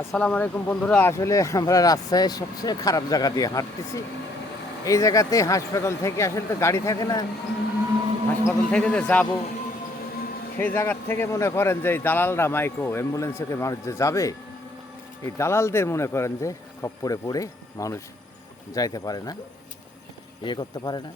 আসসালামু আলাইকুম বন্ধুরা, আসলে আমরা রাজশাহীর সবচেয়ে খারাপ জায়গা দিয়ে হাঁটতেছি। এই জায়গাতে হাসপাতাল থেকে আসলে তো গাড়ি থাকে না। হাসপাতাল থেকে যে যাব, সেই জায়গার থেকে মনে করেন যে এই দালালরা মাইকো অ্যাম্বুলেন্সে মানুষ যে যাবে, এই দালালদের মনে করেন যে খপ্পরে পড়ে মানুষ যাইতে পারে না ইয়ে করতে পারে না।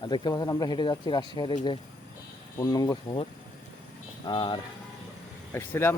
আর দেখতে পাচ্ছেন আমরা হেঁটে যাচ্ছি রাজশাহীর এই যে পূর্ণাঙ্গ শহর। আর এসেছিলাম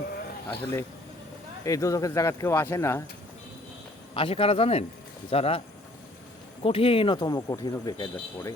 আসলে এই দুদকের জায়গাত কেউ আসে না। আসে কারা জানেন? যারা কঠিনতম কঠিন বেকায়দার পড়ে।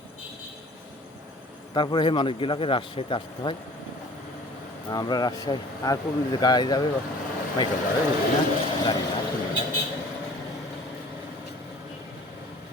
তারপরে সেই মানুষগুলোকে রাজশাহীতে আসতে হয়। আমরা রাজশাহী আর কোন গাড়ি যাবে মাইকেল যাবে না।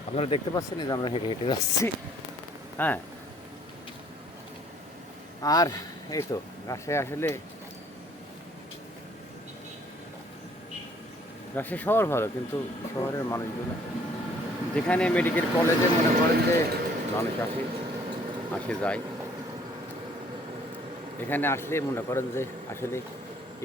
আপনারা দেখতে পাচ্ছেন যে আমরা হেঁটে হেঁটে যাচ্ছি। হ্যাঁ। আর এই তো, রাজশাহী আসলে রাজশাহী শহর ভালো, কিন্তু শহরের মানুষগুলো যেখানে মেডিকেল কলেজে মনে করেন যে মানুষ আসে আসে যায়। এখানে আসলে মনে করেন যে আসলে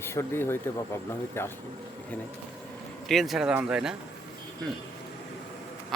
ঈশ্বর দিয়ে হইতে বা পাবনা হইতে আসলে এখানে ট্রেন ছাড়া যাওয়া যায় না। হুম।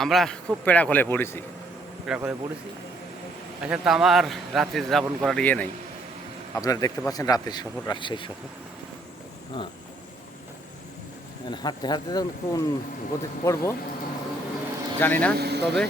আমরা খুব পেড়া কলে পড়েছি পেড়া কলে পড়েছি। আসলে তো আমার রাত্রি যাপন করার ইয়ে নেই। আপনারা দেখতে পাচ্ছেন রাতের শহর, রাজশাহী শহর। হ্যাঁ। হাঁটতে হাঁটতে যখন কোন গতি করব জানি না তবে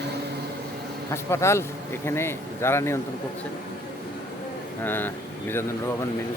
হাসপাতাল এখানে যারা নিয়ন্ত্রণ করছেন আহ, মিজানুর রহমান মিজু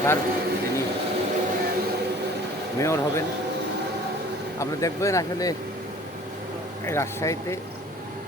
স্যার যিনি মেয়র হবেন আপনি দেখবেন আসলে রাজশাহীতে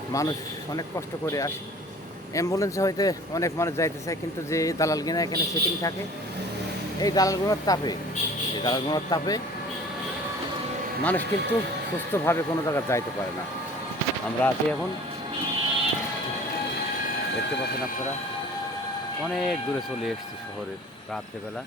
মানুষ অনেক কষ্ট করে আসে। অ্যাম্বুলেন্সে হয়তো অনেক মানুষ যাইতে চায় কিন্তু যে দালালগিনা এখানে সেটিং থাকে এই দালালগুলোর তাপে এই দালালগুলোর তাপে মানুষ কিন্তু সুস্থভাবে কোনো জায়গায় যাইতে পারে না। আমরা আছি এখন দেখতে পাচ্ছেন আপনারা অনেক দূরে চলে এসেছি শহরের রাত্রেবেলা।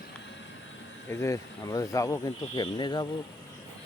এই যে আমরা যাব কিন্তু কেমনে যাব?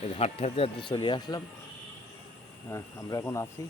এই যে হাঁটতে হাঁটতে হাঁটতে চলে আসলাম। হ্যাঁ, আমরা এখন আছি।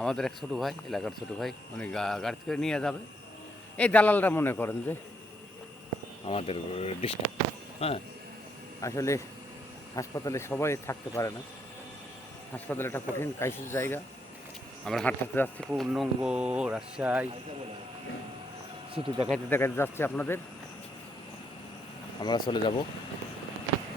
আমাদের এক ছোটো ভাই এলাকার ছোটো ভাই উনি গাড়ি থেকে নিয়ে যাবে। এই দালালরা মনে করেন যে আমাদের ডিস্টার্ব। হ্যাঁ। আসলে হাসপাতালে সবাই থাকতে পারে না। হাসপাতালে একটা কঠিন ক্রাইসিস জায়গা। আমরা হাঁটতে হাঁটতে যাচ্ছি পূর্ণঙ্গ রাজশাহী। সিটি দেখাইতে দেখাইতে যাচ্ছি আপনাদের। আমরা চলে যাব।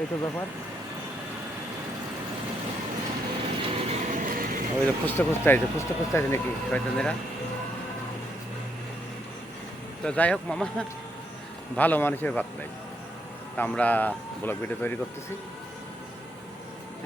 এই তো ব্যাপার। ওই তো খুঁজতে খুঁজতে আছে খুঁজতে খুঁজতে আছে নাকি তো যাই হোক মামা। ভালো মানুষের বাদ নাই। তা আমরা ব্লগ ভিডিও তৈরি করতেছি।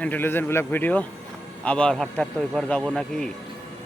Intelligent vlog video. আবার হাঁটতে হাঁটতে ওই পার যাব নাকি?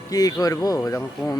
কি করব? যখন কোন?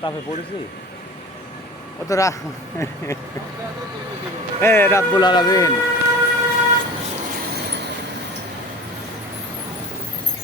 তাপে পড়েছি। ও তো রা এ, রাব্বুল আলামিন।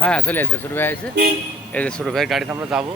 হ্যাঁ চলে এসেছে সুরু ভাই এসে এই যে সুরু ভাইয়ের গাড়িতে আমরা যাব।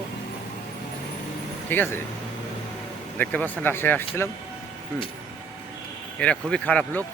ঠিক আছে? দেখতে পাচ্ছেন রাশিয়ায় আসছিলাম। হুম। এরা খুবই খারাপ লোক।